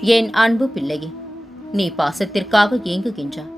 என் அன்பு பிள்ளையே நீ பாசத்திற்காக ஏங்குகின்றாய்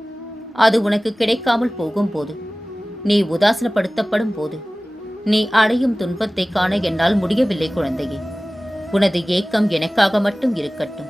அது உனக்கு கிடைக்காமல் போகும்போது நீ உதாசனப்படுத்தப்படும் போது நீ அடையும் துன்பத்தை காண என்னால் முடியவில்லை குழந்தையே. உனது ஏக்கம் எனக்காக மட்டும் இருக்கட்டும்.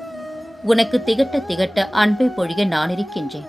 உனக்கு திகட்ட திகட்ட அன்பை பொழிய நான் இருக்கின்றேன்.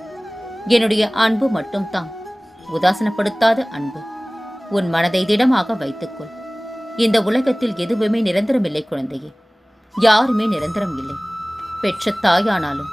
என்னுடைய அன்பு மட்டும்தான் உதாசனப்படுத்தாத அன்பு. உன் மனதை திடமாக வைத்துக்கொள். இந்த உலகத்தில் எதுவுமே நிரந்தரமில்லை குழந்தையே. யாருமே நிரந்தரம் இல்லை பெற்ற தாயானாலும்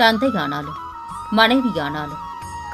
தந்தையானாலும் மனைவியானாலும்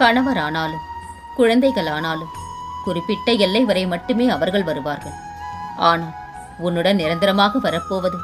கணவரானாலும் குழந்தைகளானாலும் குறிப்பிட்ட எல்லை வரை மட்டுமே அவர்கள் வருவார்கள். ஆனால் உன்னுடன் நிரந்தரமாக வரப்போவது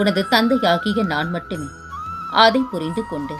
உனது தந்தையாகிய நான் மட்டுமே. அதை புரிந்து கொண்டு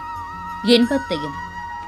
இன்பத்தையும்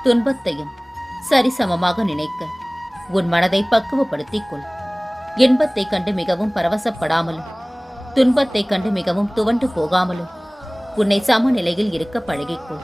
துன்பத்தையும் சரிசமமாக நினைக்க உன் மனதை பக்குவப்படுத்திக் கொள். இன்பத்தை கண்டு மிகவும் பரவசப்படாமலும் துன்பத்தை கண்டு மிகவும் துவண்டு போகாமலும் உன்னை சமநிலையில் இருக்க பழகிக்கொள்.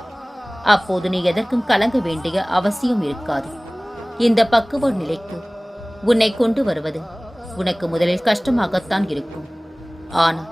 அப்போது நீ எதற்கும் கலங்க வேண்டிய அவசியம் இருக்காது. இந்த பக்குவ நிலைக்கு உன்னை கொண்டு வருவது உனக்கு முதலில் கஷ்டமாகத்தான் இருக்கும். ஆனால்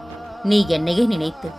நீ என்னையே நினைத்து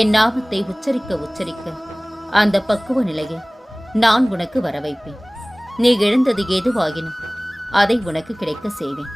என் நாமத்தை உச்சரிக்க உச்சரிக்க அந்த பக்குவ நிலையை நான் உனக்கு வர வைப்பேன் நீ இழந்தது எதுவாகினும் அதை உனக்கு கிடைக்க செய்வேன்.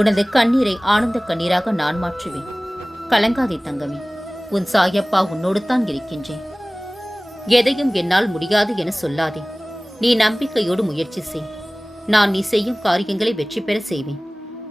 உனது கண்ணீரை ஆனந்த கண்ணீராக நான் மாற்றுவேன். கலங்காதே தங்கமே. உன் சாயப்பா உன்னோடு தான் இருக்கின்றேன். எதையும் என்னால் முடியாது என சொல்லாதே. நீ நம்பிக்கையோடு முயற்சி செய். நான் நீ செய்யும் காரியங்களை வெற்றி பெற செய்வேன்.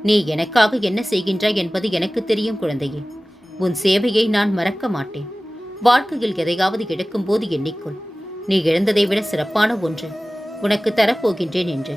நீ எனக்காக என்ன செய்கின்றாய் என்பது எனக்கு தெரியும் குழந்தையே. உன் சேவையை நான் மறக்க மாட்டேன். வாழ்க்கையில் எதையாவது இழக்கும்போது எண்ணிக்கொள். நீ இழந்ததை விட சிறப்பான ஒன்று. உனக்கு தரப்போகின்றேன் என்று.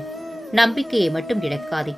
நம்பிக்கையை மட்டும் இழக்காதே.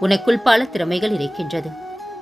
உனக்குள் பல திறமைகள் இருக்கின்றது.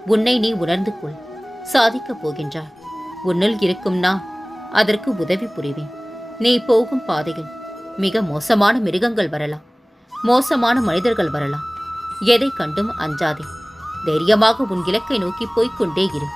உன்னை நீ உணர்ந்து கொள். சாதிக்கப் போகின்றாய். உன்னுள் இருக்கும் நான் அதற்கு உதவி புரிவேன். நீ போகும் பாதையில் மிக மோசமான மிருகங்கள் வரலாம். மோசமான மனிதர்கள் வரலாம். எதை கண்டும் அஞ்சாதே. தைரியமாக உன் இலக்கை நோக்கி போய்க்கொண்டே இரு.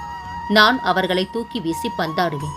நான் அவர்களை தூக்கி வீசி பந்தாடுவேன்.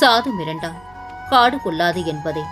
சாது மிரண்டால் காடு கொள்ளாது என்பதை.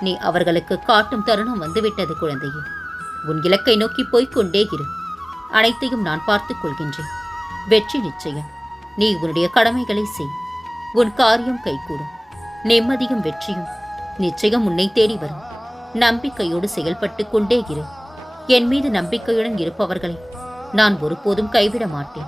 நீ அவர்களுக்கு காட்டும் தருணம் வந்துவிட்டது குழந்தையே. உன் இலக்கை நோக்கி போய்க்கொண்டே இரு. அனைத்தையும் நான் பார்த்துக் கொள்கின்றேன். வெற்றி நிச்சயம். நீ உன்னுடைய கடமைகளை செய். உன் காரியம் கைகூடும். நிம்மதியும் வெற்றியும் நிச்சயம் உன்னை தேடி வரும். நம்பிக்கையோடு செயல்பட்டு கொண்டே இரு. என் மீது நம்பிக்கையுடன் இருப்பவர்களை நான் ஒருபோதும் கைவிட மாட்டேன்.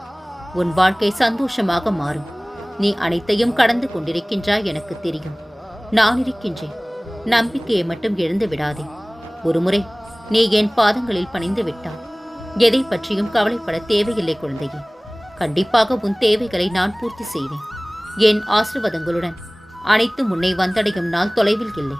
உன் வாழ்க்கை சந்தோஷமாக மாறும். நீ அனைத்தையும் கடந்து கொண்டிருக்கின்றாய் எனக்கு தெரியும். நான் இருக்கின்றேன். நம்பிக்கையை மட்டும் எழுந்து விடாதே. ஒருமுறை நீ என் பாதங்களில் பணிந்து விட்டால் எதை பற்றியும் கவலைப்பட தேவையில்லை குழந்தையே. கண்டிப்பாக உன் தேவைகளை நான் பூர்த்தி செய்வேன். என் ஆசிர்வாதங்களுடன். அனைத்தும் உன்னை வந்தடையும் நாள் தொலைவில் இல்லை.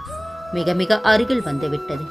மிக மிக அருகில் வந்துவிட்டது.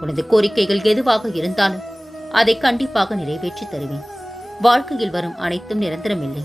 உனது கோரிக்கைகள் எதுவாக இருந்தாலும் அதை கண்டிப்பாக நிறைவேற்றி தருவேன். வாழ்க்கையில் வரும் அனைத்தும் நிரந்தரமில்லை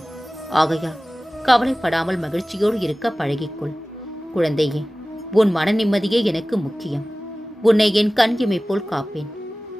ஆகையால் கவலைப்படாமல் மகிழ்ச்சியோடு இருக்க பழகிக்கொள். குழந்தையே உன் மன நிம்மதியே எனக்கு முக்கியம். உன்னை என் கண் இமை போல் காப்பேன்.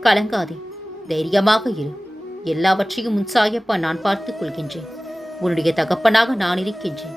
கலங்காதே தைரியமாக இரு. எல்லாவற்றையும் உன் சாயப்பா நான் பார்த்துக் கொள்கின்றேன். உன்னுடைய தகப்பனாக நான் இருக்கின்றேன்.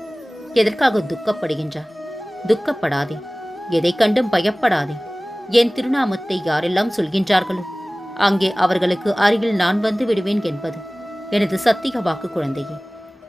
எதற்காக துக்கப்படுகின்றாய்? துக்கப்படாதே. எதை கண்டும் பயப்படாதே. என் திருநாமத்தை யாரெல்லாம் சொல்கின்றார்களோ அங்கே அவர்களுக்கு அருகில் நான் வந்து விடுவேன் என்பது எனது சத்திய வாக்கு குழந்தையே.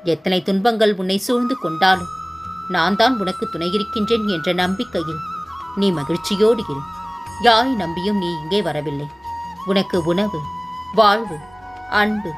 எத்தனை துன்பங்கள் உன்னை சூழ்ந்து கொண்டாலும் நான் தான் உனக்கு துணை இருக்கின்றேன் என்ற நம்பிக்கையில் நீ மகிழ்ச்சியோடு இரு. யாரை நம்பியும் நீ இங்கே வரவில்லை. உனக்கு உணவு வாழ்வு அன்பு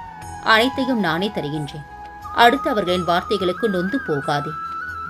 அனைத்தையும் நானே தருகின்றேன். அடுத்து அவர்களின் வார்த்தைகளுக்கு நொந்து போகாதே.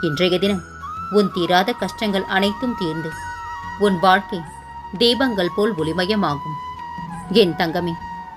இன்றைய தினம் உன் தீராத கஷ்டங்கள் அனைத்தும் தீர்ந்து உன் வாழ்க்கை தீபங்கள் போல் ஒளிமயமாகும். என் தங்கமே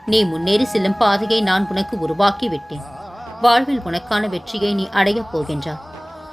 நீ முன்னேறி செல்லும் பாதையை நான் உனக்கு உருவாக்கி விட்டேன். வாழ்வில் உனக்கான வெற்றியை நீ அடையப் போகின்றாய்.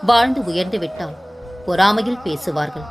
வாழ்ந்து உயர்ந்து விட்டால் பொறாமையில் பேசுவார்கள்.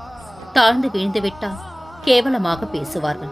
தாழ்ந்து வீழ்ந்து விட்டால் கேவலமாக பேசுவார்கள்.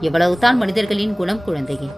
இவ்வளவுதான் மனிதர்களின் குணம் குழந்தையே.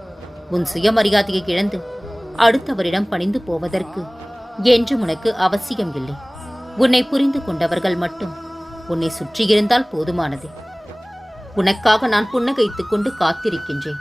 உன் சுயமரியாதையை இழந்து அடுத்தவரிடம் பணிந்து போவதற்கு என்றும் உனக்கு அவசியம் இல்லை உன்னை புரிந்து கொண்டவர்கள் மட்டும் உன்னை சுற்றியிருந்தால் போதுமானது. உனக்காக நான் புன்னகைத்துக் கொண்டு காத்திருக்கின்றேன்.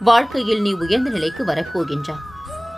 வாழ்க்கையில் நீ உயர்ந்த நிலைக்கு வரப்போகின்றாய்.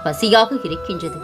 பசியாக இருக்கின்றது.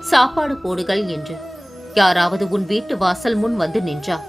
சாப்பாடு போடுகள் என்று. யாராவது உன் வீட்டு வாசல் முன் வந்து நின்றா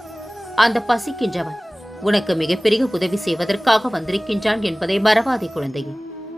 அந்த பசிக்கின்றவன் உனக்கு மிகப்பெரிய உதவி செய்வதற்காக வந்திருக்கின்றான் என்பதை மறவாதே குழந்தையே.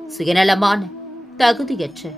சுயநலமான தகுதியற்ற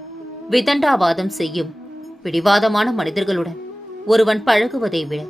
விதண்டாவாதம் செய்யும் பிடிவாதமான மனிதர்களுடன் ஒருவன் பழகுவதை விட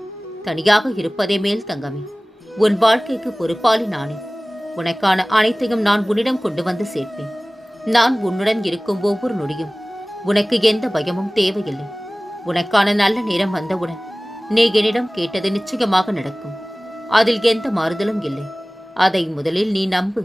தனியாக இருப்பதே மேல் தங்கமே. உன் வாழ்க்கைக்கு பொறுப்பாளி நானே. உனக்கான அனைத்தையும் நான் உன்னிடம் கொண்டு வந்து சேர்ப்பேன். நான் உன்னுடன் இருக்கும் ஒவ்வொரு நொடியும் உனக்கு எந்த பயமும் தேவையில்லை. உனக்கான நல்ல நேரம் வந்தவுடன் நீ என்னிடம் கேட்டது நிச்சயமாக நடக்கும். அதில் எந்த மாறுதலும் இல்லை. அதை முதலில் நீ நம்பு.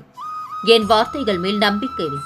என் வார்த்தைகள் மேல் நம்பிக்கை வை.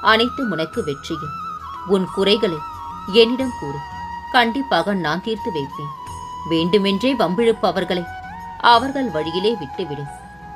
அனைத்தும் உனக்கு வெற்றியும் உன் குறைகளை என்னிடம் கூறு. கண்டிப்பாக நான் தீர்த்து வைப்பேன். வேண்டுமென்றே வம்பிழுப்பவர்களை அவர்கள் வழியிலே விட்டுவிடு.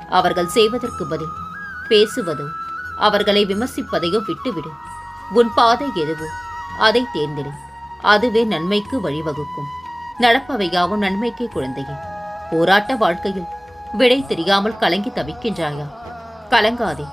அவர்கள் செய்வதற்கு பதில் பேசுவதோ அவர்களை விமர்சிப்பதையோ விட்டுவிடு. உன் பாதை எதுவோ அதை தேர்ந்தெடு. அதுவே நன்மைக்கு வழிவகுக்கும். நடப்பவையாவும் நன்மைக்கே குழந்தையே. போராட்ட வாழ்க்கையில் விடை தெரியாமல் கலங்கி தவிக்கின்றாயா? கலங்காதே.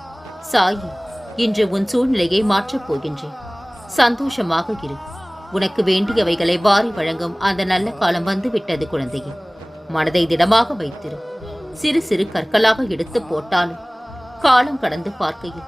சாயி இன்று உன் சூழ்நிலையை மாற்றப் போகின்றேன். சந்தோஷமாக இரு. உனக்கு வேண்டியவைகளை வாரி வழங்கும் அந்த நல்ல காலம் வந்துவிட்டது குழந்தையே. மனதை திடமாக வைத்திரு. சிறு சிறு கற்களாக எடுத்து போட்டாலும் காலம் கடந்து பார்க்கையில்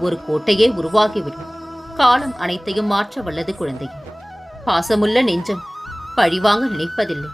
ஒரு கோட்டையே உருவாகிவிடும். காலம் அனைத்தையும் மாற்ற வல்லது குழந்தையே. பாசமுள்ள நெஞ்சம் பழிவாங்க நினைப்பதில்லை.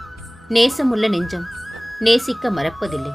நேசமுள்ள நெஞ்சம் நேசிக்க மறப்பதில்லை.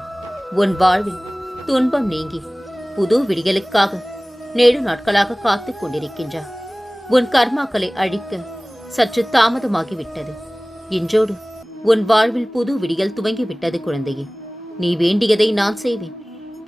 உன் வாழ்வில் துன்பம் நீங்கி புது விடியலுக்காக நெடு நாட்களாக காத்துக் கொண்டிருக்கின்றார் உன் கர்மாக்களை அழிக்க சற்று தாமதமாகிவிட்டது. இன்றோடு உன் வாழ்வில் புது விடியல் துவங்கிவிட்டது குழந்தையே. நீ வேண்டியதை நான் செய்வேன்.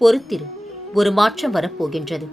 பொறுத்திரு ஒரு மாற்றம் வரப்போகின்றது.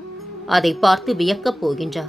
அதை பார்த்து வியக்கப் போகின்றா.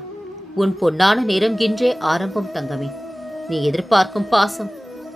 உன் பொன்னான நேரம் இன்றே ஆரம்பம் தங்கமே. நீ எதிர்பார்க்கும் பாசம்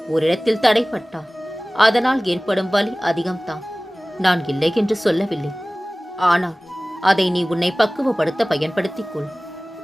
ஓரிடத்தில் தடைப்பட்டால் அதனால் ஏற்படும் வலி அதிகம்தான். நான் இல்லை என்று சொல்லவில்லை. ஆனால் அதை நீ உன்னை பக்குவப்படுத்த பயன்படுத்திக் கொள்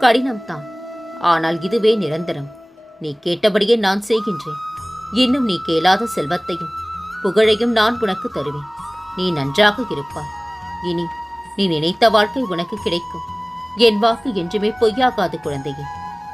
கடினம்தான். ஆனால் இதுவே நிரந்தரம். நீ கேட்டபடியே நான் செய்கின்றேன். இன்னும் நீ கேளாத செல்வத்தையும் புகழையும் நான் உனக்கு தருவேன். நீ நன்றாக இருப்பாய். இனி நீ நினைத்த வாழ்க்கை உனக்கு கிடைக்கும். என் வாக்கு என்றுமே பொய்யாகாது குழந்தையே.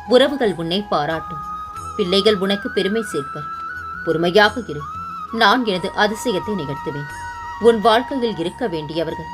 உறவுகள் உன்னை பாராட்டும். பிள்ளைகள் உனக்கு பெருமை சேர்ப்பர். பொறுமையாக இரு. நான் எனது அதிசயத்தை நிகழ்த்துவேன். உன் வாழ்க்கையில் இருக்க வேண்டியவர்கள்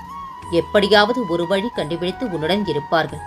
எப்படியாவது ஒரு வழி கண்டுபிடித்து உன்னுடன் இருப்பார்கள்.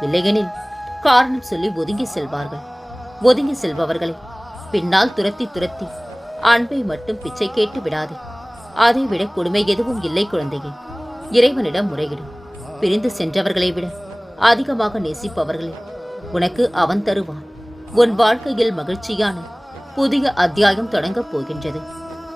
இல்லையெனில் காரணம் சொல்லி ஒதுங்கி செல்வார்கள். ஒதுங்கி செல்பவர்களை பின்னால் துரத்தி துரத்தி அன்பை மட்டும் பிச்சை கேட்டு விடாதே. அதை விட கொடுமை எதுவும் இல்லை குழந்தையே. இறைவனிடம் முறையிடும் பிரிந்து சென்றவர்களை விட அதிகமாக நேசிப்பவர்களே உனக்கு அவன் தருவான். உன் வாழ்க்கையில் மகிழ்ச்சியான புதிய அத்தியாயம் தொடங்கப் போகின்றது.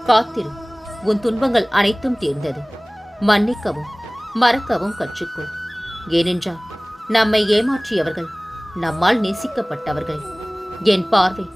காத்திரு. உன் துன்பங்கள் அனைத்தும் தீர்ந்தது. மன்னிக்கவும் மறக்கவும் கற்றுக்கொள். ஏனென்றால் நம்மை ஏமாற்றியவர்கள் நம்மால் நேசிக்கப்பட்டவர்கள். என் பார்வை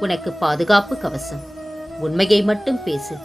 உனக்கு பாதுகாப்பு கவசம். உண்மையை மட்டும் பேசு.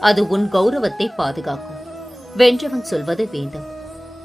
அது உன் கௌரவத்தை பாதுகாக்கும். வென்றவன் சொல்வது வேண்டும்.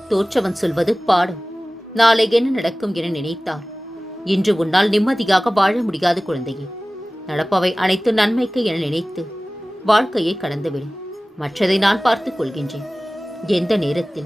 தோற்றவன் சொல்வது பாடும். நாளை என்ன நடக்கும் என நினைத்தார் இன்று உன்னால் நிம்மதியாக வாழ முடியாது குழந்தையே. நடப்பவை அனைத்து நன்மைக்கு என நினைத்து வாழ்க்கையை கடந்துவிடு. மற்றதை நான் பார்த்துக் கொள்கின்றேன். எந்த நேரத்தில்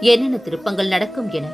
என்னென்ன திருப்பங்கள் நடக்கும் என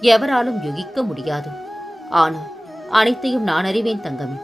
எவராலும் யுகிக்க முடியாது. ஆனால் அனைத்தையும் நான் அறிவேன் தங்கமே.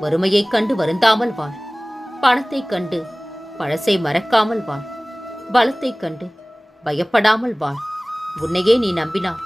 வறுமையைக் கண்டு வருந்தாமல் வாழ். பணத்தைக் கண்டு பழசை மறக்காமல் வாழ். பலத்தைக் கண்டு பயப்படாமல் வாழ். உன்னையே நீ நம்பினால்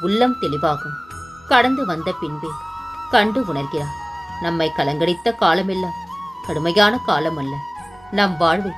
உள்ளம் தெளிவாகும். கடந்து வந்த பின்பே கண்டு உணர்கிறார் நம்மை கலங்கடித்த காலமில்ல கடுமையான காலம் அல்ல நம் வாழ்வை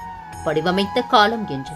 வடிவமைத்த காலம் என்று.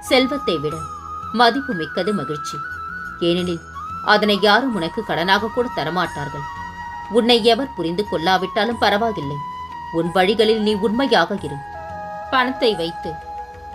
செல்வத்தை விட மதிப்பு மிக்கது மகிழ்ச்சி. ஏனெனில் அதனை யாரும் உனக்கு கடனாக கூட தரமாட்டார்கள். உன்னை எவர் புரிந்து கொள்ளாவிட்டாலும் பரவாயில்லை. உன் வழிகளில் நீ உண்மையாக இரு. பணத்தை வைத்து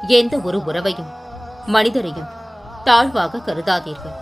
எந்த ஒரு உறவையும் மனிதரையும் தாழ்வாக கருதாதீர்கள்.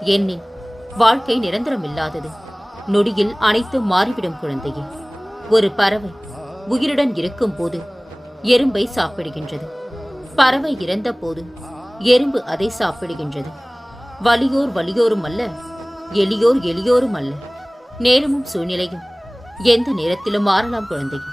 எண்ணின் வாழ்க்கை நிரந்தரமில்லாதது. நொடியில் அனைத்தும் மாறிவிடும் குழந்தையே. ஒரு பறவை உயிருடன் இருக்கும்போது எறும்பை சாப்பிடுகின்றது. பறவை இறந்த போது எறும்பு அதை சாப்பிடுகின்றது. வலியோர் வலியோரும் அல்ல எளியோர் எளியோரும் அல்ல. நேரமும் சூழ்நிலையும் எந்த நேரத்திலும் மாறலாம் குழந்தையே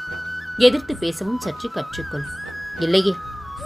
எதிர்த்து பேசவும் சற்று கற்றுக்கொள். இல்லையே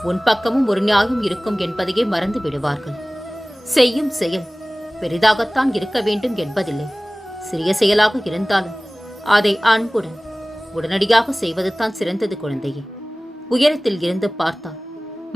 உன் பக்கமும் ஒரு நியாயம் இருக்கும் என்பதையே மறந்து விடுவார்கள். செய்யும் செயல் பெரிதாகத்தான் இருக்க வேண்டும் என்பதில்லை. சிறிய செயலாக இருந்தாலும் அதை அன்புடன் உடனடியாக செய்வது தான் சிறந்தது குழந்தையே. உயரத்தில் இருந்து பார்த்தால்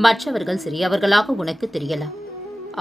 மற்றவர்கள் சிறியவர்களாக உனக்கு தெரியலாம்.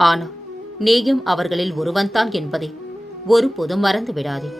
ஆனால் நீயும் அவர்களில் ஒருவன்தான் என்பதை ஒருபோதும் மறந்து விடாதே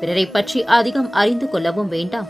பிறரை பற்றி அதிகம் அறிந்து கொள்ளவும் வேண்டாம்.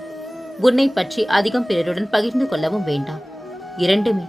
உன்னை பற்றி அதிகம் பிறருடன் பகிர்ந்து கொள்ளவும் வேண்டாம். இரண்டுமே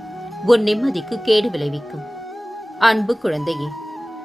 உன் நிம்மதிக்கு கேடு விளைவிக்கும். அன்பு குழந்தையே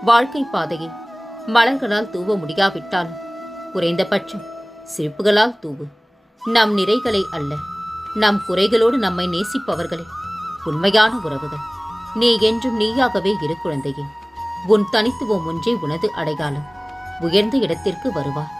வாழ்க்கை பாதையை மலர்களால் தூவ முடியாவிட்டாலும் குறைந்தபட்சம் சிரிப்புகளால் தூவு. நம் நிறைகளை அல்ல நம் குறைகளோடு நம்மை நேசிப்பவர்களே உண்மையான உறவுகள். நீ என்றும் நீயாகவே இரு குழந்தையே. உன் தனித்துவம் ஒன்றே உனது அடையாளம். உயர்ந்த இடத்திற்கு வருவார்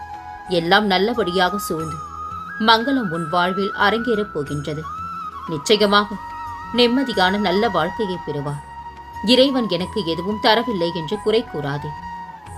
எல்லாம் நல்லபடியாக சூழ்ந்து. மங்களம் உன் வாழ்வில் அரங்கேறப் போகின்றது. நிச்சயமாக நிம்மதியான நல்ல வாழ்க்கையை பெறுவார் இறைவன் எனக்கு எதுவும் தரவில்லை என்று குறை கூறாதே.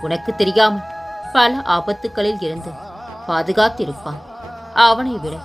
உனக்கு தெரியாமல் பல ஆபத்துக்களில் இருந்து பாதுகாத்திருப்பான். அவனை விட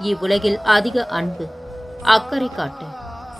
இவ்வுலகில் அதிக அன்பு அக்கறை காட்ட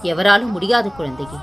எவராலும் முடியாத குழந்தையே.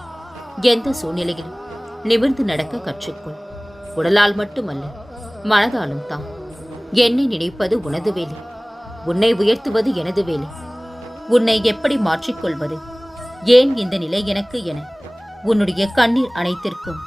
எந்த சூழ்நிலையிலும் நிமிர்ந்து நடக்க கற்றுக்கொள். உடலால் மட்டுமல்ல மனதாலும் தான். என்னை நினைப்பது உனது வேலை. உன்னை உயர்த்துவது எனது வேலை. உன்னை எப்படி மாற்றிக்கொள்வது? ஏன் இந்த நிலை எனக்கு என. உன்னுடைய கண்ணீர் அனைத்திற்கும்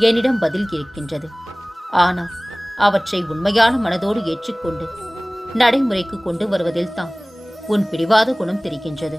என்னிடம் பதில் இருக்கின்றது. ஆனால் அவற்றை உண்மையான மனதோடு ஏற்றுக்கொண்டு நடைமுறைக்கு கொண்டு வருவதில் தான் உன் பிடிவாத குணம் தெரிகின்றது.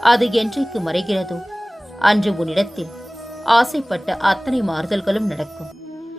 அது என்றைக்கு மறைகிறதோ அன்று உன்னிடத்தில் ஆசைப்பட்ட அத்தனை மாறுதல்களும் நடக்கும்.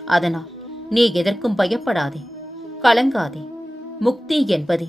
அதனால் நீ எதற்கும் பயப்படாதே கலங்காதே. முக்தி என்பதே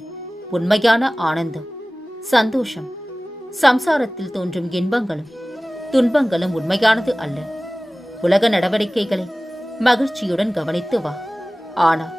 உண்மையான ஆனந்தம் சந்தோஷம். சம்சாரத்தில் தோன்றும் இன்பங்களும் துன்பங்களும் உண்மையானது அல்ல. உலக நடவடிக்கைகளை மகிழ்ச்சியுடன் கவனித்து வா. ஆனால்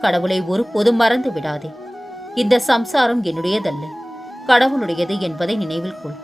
கடவுளை ஒருபோதும் மறந்து விடாதே. இந்த சம்சாரம் என்னுடையதல்ல கடவுளுடையது என்பதை நினைவில் கொள்.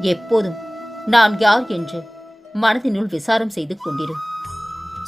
எப்போதும் நான் யார் என்று மனதினுள் விசாரம் செய்து கொண்டிரு.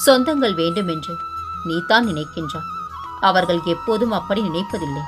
சொந்தங்கள் வேண்டும் என்று நீதான் நினைக்கின்றாய். அவர்கள் எப்போதும் அப்படி நினைப்பதில்லை.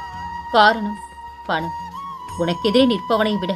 காரணம் பணம். உனக்கெதிரே நிற்பவனை விட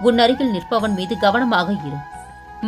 உன் அருகில் நிற்பவன் மீது கவனமாக இரு.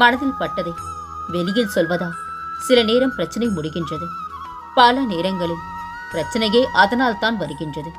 மனதில் பட்டதை வெளியில் சொல்வதா சில நேரம் பிரச்சனை முடிகின்றது. பல நேரங்களில் பிரச்சனையே அதனால் தான் வருகின்றது.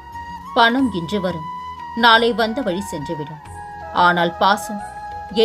பணம் இன்று வரும் நாளை வந்த வழி சென்றுவிடும். ஆனால் பாசம்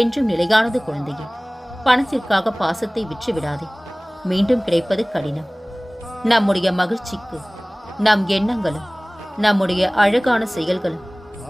என்றும் நிலையானது குழந்தையே. பணத்திற்காக பாசத்தை விற்று விடாதே மீண்டும் கிடைப்பது கடினம். நம்முடைய மகிழ்ச்சிக்கு நம் எண்ணங்களும் நம்முடைய அழகான செயல்களும்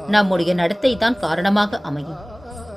நம்முடைய நடத்தை தான் காரணமாக அமையும்.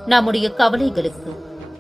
நம்முடைய கவலைகளுக்கு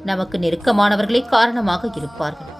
நமக்கு நெருக்கமானவர்களே காரணமாக இருப்பார்கள்.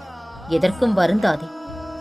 எதற்கும் வருந்தாதே.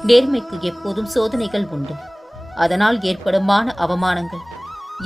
நேர்மைக்கு எப்போதும் சோதனைகள் உண்டு. அதனால் ஏற்படும் மான அவமானங்கள்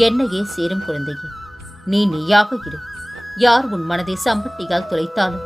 என்னையே சேரும் குழந்தையே. நீ நீயாக இரு. யார் உன் மனதை சம்பட்டியால் துளைத்தாலும்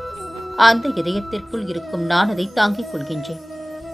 அந்த இதயத்திற்குள் இருக்கும் நான் அதை தாங்கிக் கொள்கின்றேன்.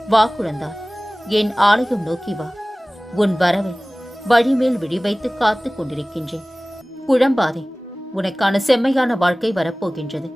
வா குழந்தாய் என் ஆலயம் நோக்கி வா. உன் வரவை வழிமேல் விழி வைத்து காத்துக் கொண்டிருக்கின்றேன். குழம்பாதே உனக்கான செம்மையான வாழ்க்கை வரப்போகின்றது.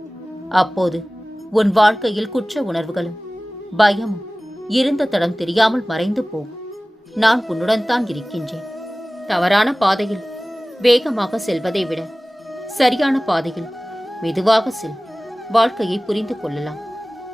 அப்போது உன் வாழ்க்கையில் குற்ற உணர்வுகளும் பயமும் இருந்த தடம் தெரியாமல் மறைந்து போகும் நான் உன்னுடன் தான் இருக்கின்றேன். தவறான பாதையில் வேகமாக செல்வதை விட சரியான பாதையில் மெதுவாக செல். வாழ்க்கையை புரிந்து கொள்ளலாம்.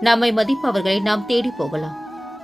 நம்மை மதிப்பவர்களை நாம் தேடி போகலாம்.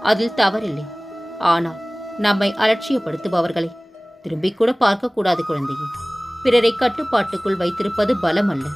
அதில் தவறில்லை. ஆனால் நம்மை அலட்சியப்படுத்துபவர்களை திரும்பிக் கூட பார்க்கக்கூடாது குழந்தையே. பிறரை கட்டுப்பாட்டுக்குள் வைத்திருப்பது பலம் அல்ல.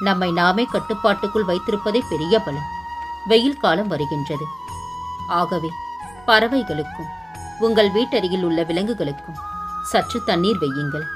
நம்மை நாமே கட்டுப்பாட்டுக்குள் வைத்திருப்பதே பெரிய பலம். வெயில் காலம் வருகின்றது. ஆகவே பறவைகளுக்கும் உங்கள் வீட்டருகில் உள்ள விலங்குகளுக்கும் சற்று தண்ணீர் வையுங்கள்.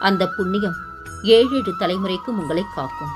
அந்த புண்ணியம் ஏழேழு தலைமுறைக்கும் உங்களை காக்கும்.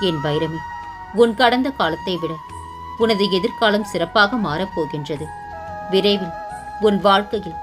என் வைரமே உன் கடந்த காலத்தை விட உனது எதிர்காலம் சிறப்பாக மாறப்போகின்றது. விரைவில் உன் வாழ்க்கையில்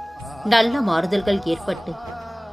நல்ல மாறுதல்கள் ஏற்பட்டு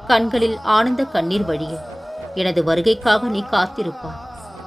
கண்களில் ஆனந்த கண்ணீர் வழிய எனது வருகைக்காக நீ காத்திருப்பாய்.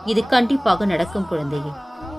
இது கண்டிப்பாக நடக்கும் குழந்தையே.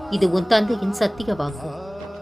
இது உன் தந்தையின் சத்திய வாக்கு.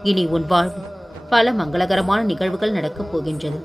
இனி உன் வாழ்வு பல மங்களகரமான நிகழ்வுகள் நடக்கப் போகின்றது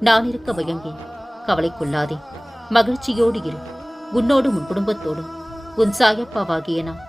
நான் இருக்க பயங்கேன் கவலைக்குள்ளாதே. மகிழ்ச்சியோடு இரு. உன்னோடும் உன் குடும்பத்தோடும். உன் சாயப்பாவாகிய நான்